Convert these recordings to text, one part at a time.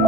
โย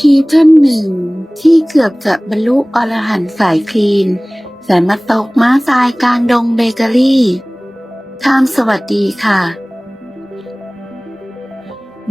คีท่านหนึ่ง ที่เกือบจะบรรลุอรหันต์สายคลีน แต่มาตกม้าทรายกลางดงเบเกอรี่ทามสวัสดีค่ะ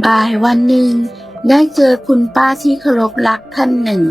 บ่ายวันหนึ่งได้เจอคุณป้าที่เคารพรักท่านหนึ่ง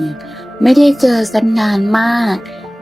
ไม่ได้เจอกันนานมาก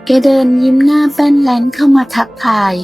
แกเดินยิ้มหน้าแป้นแลนเข้ามาทักทาย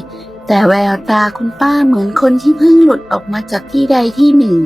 แต่แววตาคุณป้าเหมือนคนที่เพิ่งหลุดออกมาจากที่ใดที่หนึ่ง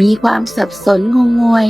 มีความสับสนงงงวย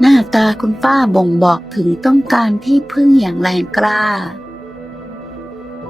หน้าตาคุณป้าบ่งบอกถึงต้องการที่พึ่งอย่างแรงกล้า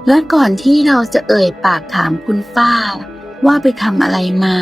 และก่อนที่เราจะเอ่ยปากถามคุณป้าว่าไปทำอะไรมา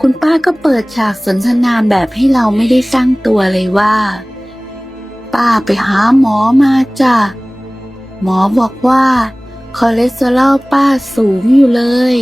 คุณป้าก็เปิดฉากสนทนาแบบให้เราไม่ได้สร้างตัวเลยว่า ป้าไปหาหมอมาจ้ะ หมอบอกว่า คอเลสเตอรอลป้าสูงอยู่เลย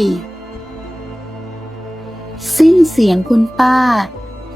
สิ้นเสียงคุณป้า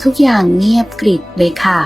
ทุกอย่างเงียบกริบเลยค่ะ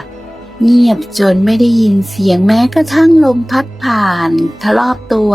เงียบจนไม่ได้ยินเสียงแม้กระทั่งลมพัดผ่านทะลอบตัว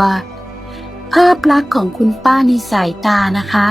ภาพลักษณ์ของคุณป้าในสายตานะคะ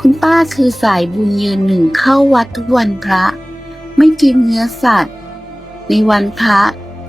คุณป้าคือสายบุญยืนหนึ่งเข้าวัดทุกวันพระ ไม่กินเนื้อสัตว์ในวันพระ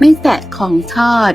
ไม่แตะของทอด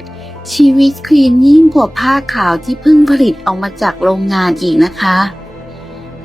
ชีวิตคลีนยิ่งกว่าผ้าขาวที่เพิ่งผลิตออกมาจากโรงงานอีกนะคะ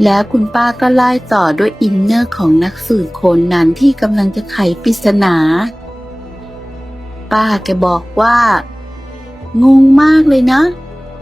แล้วคุณป้าก็ไล่ต่อด้วยอินเนอร์ของนักสืบคนนั้นที่กำลังจะไขปริศนา ป้าแกบอกว่า งงมากเลยนะ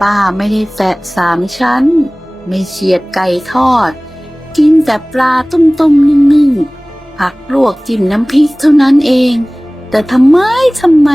ป้าไม่ได้แตะสามชั้น ไม่เฉียดไก่ทอด กินแต่ปลาต้มๆนึ่งๆผักลวกจิ้มน้ำพริกเท่านั้นเอง แต่ทำไมทำไม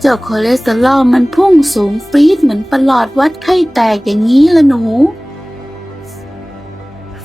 เจ้าคอเลสเตอรอลมันพุ่งสูงฟรีดเหมือนประหลอดวัดไข้แตกอย่างนี้ละหนู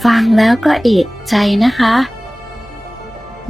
ฟังแล้วก็เอกใจนะคะ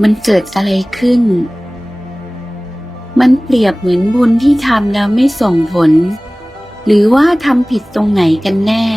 มันเกิดอะไรขึ้น มันเปรียบเหมือนบุญที่ทำแล้วไม่ส่งผล หรือว่าทำผิดตรงไหนกันแน่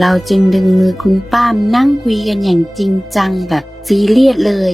เราจึงดึงมือคุณป้ามนั่งคุยกันอย่างจริงจังแบบซีเรียสเลย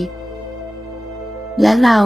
และเรา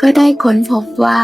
ก็ได้ค้นพบว่า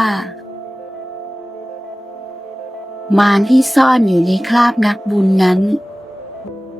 มารที่ซ่อนอยู่ในคราบนักบุญนั้น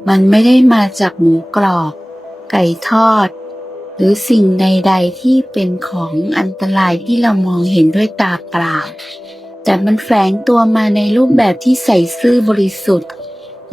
มันไม่ได้มาจากหมูกรอบ ไก่ทอด หรือสิ่งใด ๆ ที่เป็นของอันตรายที่เรามองเห็นด้วยตาเปล่า แต่มันแฝงตัวมาในรูปแบบที่ใส่ซื่อบริสุทธิ์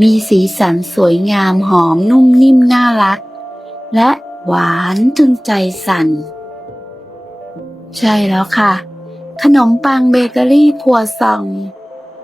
มีสีสันสวยงามหอมนุ่มนิ่มน่ารัก และหวานจนใจสั่น ใช่แล้วค่ะ ขนมปังเบเกอรี่ครัวซอง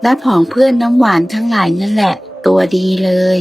และผองเพื่อนน้ำหวานทั้งหลายนั่นแหละ ตัวดีเลย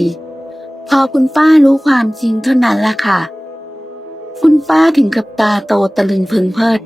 พอคุณป้ารู้ความจริงเท่านั้นล่ะค่ะ คุณป้าถึงกับตาโตตะลึงพึงเพิด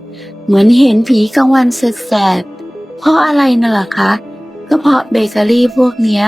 เหมือนเห็นผีกลางวันแสบๆเพราะอะไรน่ะล่ะคะก็เพราะเบเกอรี่พวกเนี้ย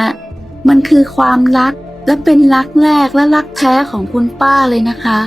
มันคือความรักและเป็นรักแรกและรักแท้ของคุณป้าเลยนะคะ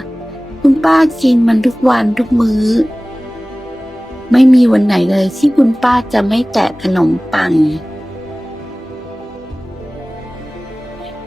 คุณป้ากินมันทุกวันทุกมื้อ ไม่มีวันไหนเลยที่คุณป้าจะไม่แตะขนมปัง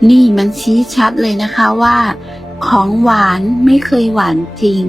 นี่มันชี้ชัดเลยนะคะว่า ของหวานไม่เคยหวานจริง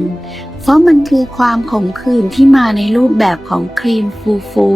เพราะมันคือความขมขื่นที่มาในรูปแบบของครีมฟูฟู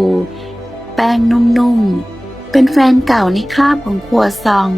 ๆแป้งนุ่มๆ เป็นแฟนเก่าในคราบของครัวซอง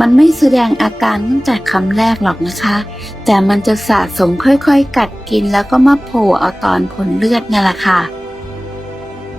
มันไม่แสดงอาการตั้งแต่คำแรกหรอกนะคะ แต่มันจะสะสมค่อยๆ กัดกินแล้วก็มาโผล่เอาตอนผลเลือดนั่แหละค่ะ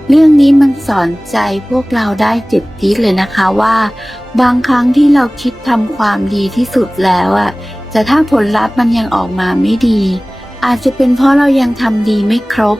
เรื่องนี้มันสอนใจพวกเราได้เจ็บจี๊ดเลยนะคะว่า บางครั้งที่เราคิดทำความดีที่สุดแล้วอะแต่ถ้าผลลัพธ์มันยังออกมาไม่ดี อาจจะเป็นเพราะเรายังทำดีไม่ครบ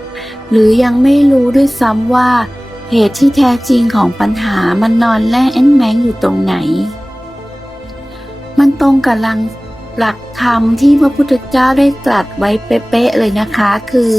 หรือยังไม่รู้ด้วยซ้ำว่าเหตุที่แท้จริงของปัญหามันนอนแล่แอนแมงอยู่ตรงไหน มันตรงกับหลังหลักธรรมที่พระพุทธเจ้าได้ตรัสไว้เป๊ะๆเลยนะคะ คือ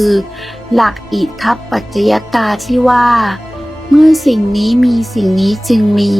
หลักอิทธัปปัจจยตาที่ว่า เมื่อสิ่งนี้มีสิ่งนี้จึงมี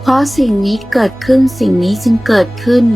เพราะสิ่งนี้เกิดขึ้นสิ่งนี้จึงเกิดขึ้น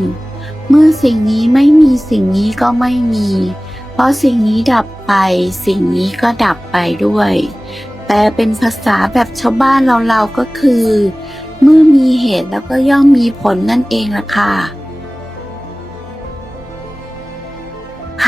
เมื่อสิ่งนี้ไม่มีสิ่งนี้ก็ไม่มี เพราะสิ่งนี้ดับไป สิ่งนี้ก็ดับไปด้วยแปลเป็นภาษาแบบชาวบ้านเราๆก็คือ เมื่อมีเหตุแล้วก็ย่อมมีผลนั่นเองล่ะค่ะ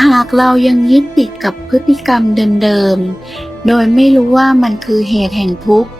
หากเรายังยึดติดกับพฤติกรรมเดิมๆ โดยไม่รู้ว่ามันคือเหตุแห่งทุกข์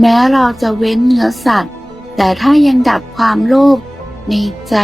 แม้เราจะเว้นเนื้อสัตว์ แต่ถ้ายังดับความโลภในใจ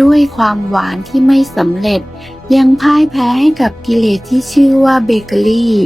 ด้วยความหวานที่ไม่สำเร็จ ยังพ่ายแพ้ให้กับกิเลสที่ชื่อว่าเบเกอรี่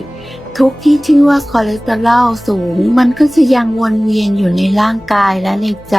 ทุกที่ชื่อว่าคอเลสเตอรอลสูง มันก็จะยังวนเวียนอยู่ในร่างกายและในใจ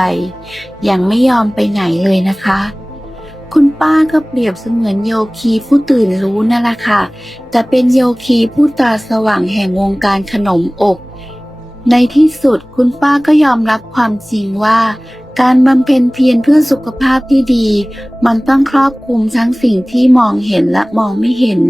ยังไม่ยอมไปไหนเลยนะคะ คุณป้าก็เปรียบเสมือนโยคีผู้ตื่นรู้นั่นแหละค่ะ แต่เป็นโยคีผู้ตาสว่างแห่งวงการขนมอบในที่สุดคุณป้าก็ยอมรับความจริงว่าการบำเพ็ญเพียรเพื่อสุขภาพที่ดี มันต้องครอบคลุมทั้งสิ่งที่มองเห็นและมองไม่เห็น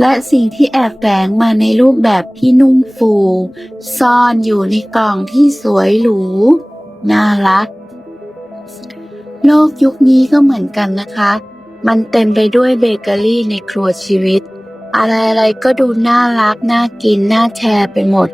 และสิ่งที่แอบแฝงมาในรูปแบบที่นุ่มฟู ซ่อนอยู่ในกล่องที่สวยหรู น่ารัก โลกยุคนี้ก็เหมือนกันนะคะ มันเต็มไปด้วยเบเกอรี่ในครัวชีวิต อะไรๆก็ดูน่ารัก น่ากิน น่าแชร์ไปหมด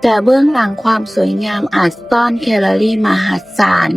แต่เบื้องหลังความสวยงามอาจซ่อนแคลอรี่มหาศาล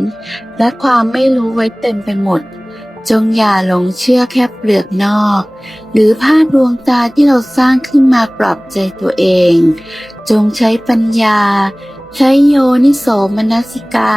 และความไม่รู้ไว้เต็มไปหมด จงอย่าหลงเชื่อแค่เปลือกนอก หรือภาพดวงตาที่เราสร้างขึ้นมาปลอบใจตัวเอง จงใช้ปัญญา ใช้โยนิโสมนสิกา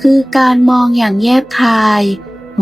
คือการมองอย่างแยบคาย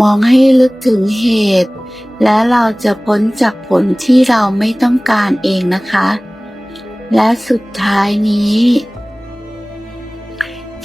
มองให้ลึกถึงเหตุ และเราจะพ้นจากผลที่เราไม่ต้องการเองนะคะ และสุดท้ายนี้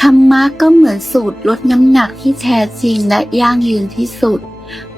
ธรรมะก็เหมือนสูตรลดน้ำหนักที่แท้จริงและยั่งยืนที่สุด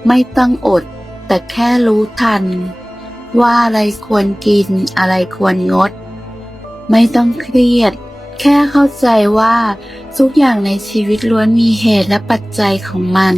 ไม่ต้องอด แต่แค่รู้ทัน ว่าอะไรควรกินอะไรควรงด ไม่ต้องเครียด แค่เข้าใจว่าทุกอย่างในชีวิตล้วนมีเหตุและปัจจัยของมัน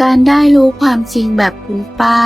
การได้รู้ความจริงแบบคุณป้า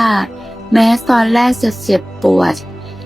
แม้ตอนแรกจะเจ็บปวด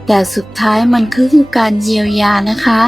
แต่สุดท้ายมันคือการเยียวยานะคะ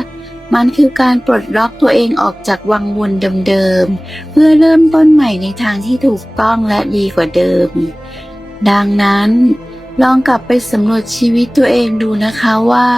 มันคือการปลดล็อกตัวเองออกจากวังวนเดิมๆ เพื่อเริ่มต้นใหม่ในทางที่ถูกต้องและดีกว่าเดิม ดังนั้นลองกลับไปสำรวจชีวิตตัวเองดูนะคะว่า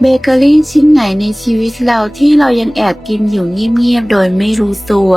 เบเกอรี่ชิ้นไหนในชีวิตเราที่เรายังแอบกินอยู่เงียบๆ โดยไม่รู้ตัว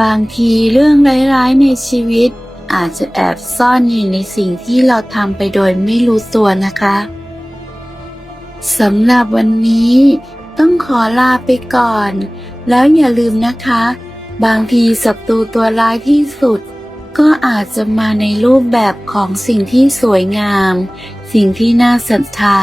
บางทีเรื่องร้ายๆในชีวิตอาจจะแอบซ่อนอยู่ในสิ่งที่เราทำไปโดยไม่รู้ตัวนะคะ สำหรับวันนี้ต้องขอลาไปก่อน แล้วอย่าลืมนะคะ บางทีศัตรูตัวร้ายที่สุด ก็อาจจะมาในรูปแบบของสิ่งที่สวยงาม สิ่งที่น่าศรัทธา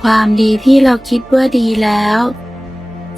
ความดีที่เราคิดว่าดีแล้ว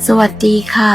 สวัสดีค่ะ